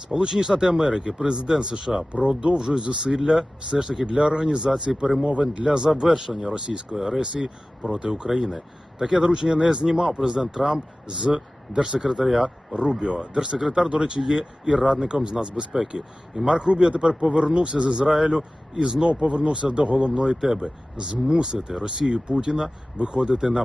Сполучені Штати Америки, президент США продовжують зусилля все ж таки для організації перемовин для завершення російської агресії проти України. Таке доручення не знімав президент Трамп з держсекретаря Рубіо. Держсекретар, до речі, є і радником з нацбезпеки. І Марк Рубіо тепер повернувся з Ізраїлю і знов повернувся до головної теми змусити Росію Путіна виходити на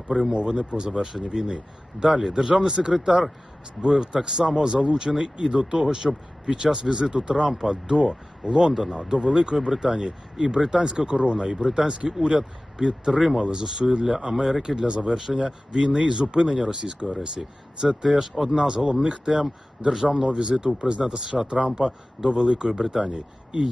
перемовини про завершення війни. Далі державний секретар був так само залучений і до того, щоб під час візиту Трампа до Лондона, до Великої Британії, і британська корона, і британський уряд підтримали зусилля Америки для завершення війни і зупинення російської агресії. Це теж одна з головних тем державного візиту президента США Трампа до Великої Британії. І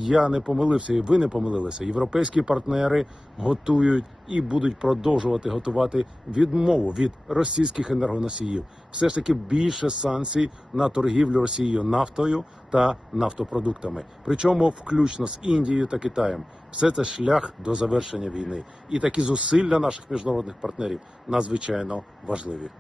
я не помилився, і ви не помилилися. Європейські партнери готують і будуть продовжувати готувати відмову від російських енергоносіїв. Все ж таки більше санкцій на торгівлю Росією нафтою та нафтопродуктами, причому включно з Індією та Китаєм. Все це шлях до завершення війни, і такі зусилля наших міжнародних партнерів надзвичайно важливі.